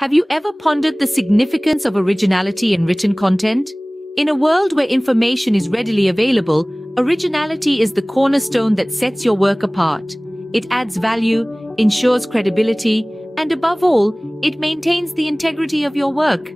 Have you ever pondered the significance of originality in written content? In a world where information is readily available, originality is the cornerstone that sets your work apart. It adds value, ensures credibility, and above all, it maintains the integrity of your work.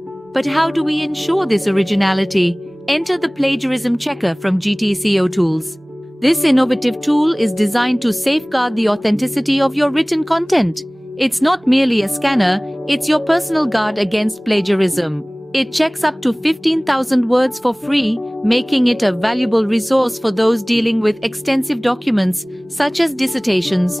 But how do we ensure this originality? Enter the plagiarism checker from GTSEOTools. This innovative tool is designed to safeguard the authenticity of your written content. It's not merely a scanner, it's your personal guard against plagiarism. It checks up to 15,000 words for free, making it a valuable resource for those dealing with extensive documents such as dissertations,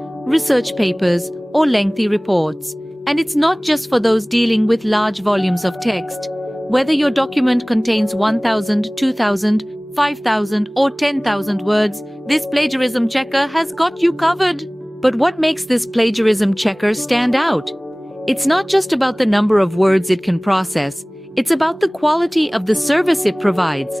research papers, or lengthy reports. And it's not just for those dealing with large volumes of text. Whether your document contains 1,000, 2,000, 5,000 or 10,000 words, this plagiarism checker has got you covered. But what makes this plagiarism checker stand out? It's not just about the number of words it can process, it's about the quality of the service it provides.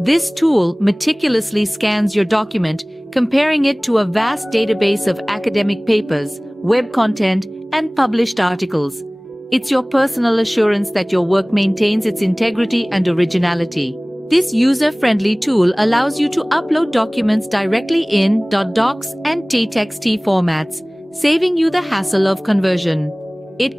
This tool meticulously scans your document, comparing it to a vast database of academic papers, web content, and published articles. It's your personal assurance that your work maintains its integrity and originality. This user-friendly tool allows you to upload documents directly in .docx and .txt formats, saving you the hassle of conversion. It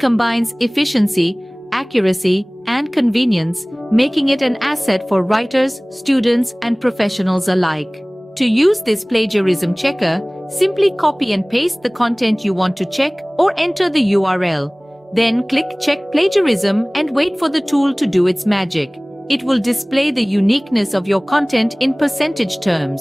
combines efficiency, accuracy, and convenience, making it an asset for writers, students, and professionals alike. To use this plagiarism checker, simply copy and paste the content you want to check or enter the URL. Then click Check Plagiarism and wait for the tool to do its magic it will display the uniqueness of your content in percentage terms.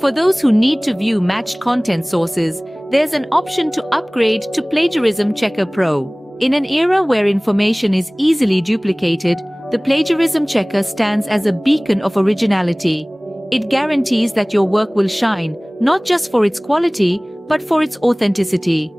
For those who need to view matched content sources, there's an option to upgrade to Plagiarism Checker Pro. In an era where information is easily duplicated, the Plagiarism Checker stands as a beacon of originality. It guarantees that your work will shine, not just for its quality, but for its authenticity.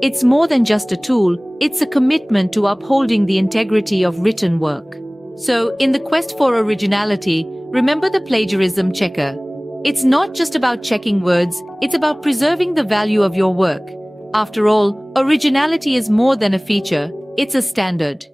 It's more than just a tool, it's a commitment to upholding the integrity of written work. So, in the quest for originality, remember the plagiarism checker. It's not just about checking words, it's about preserving the value of your work. After all, originality is more than a feature, it's a standard.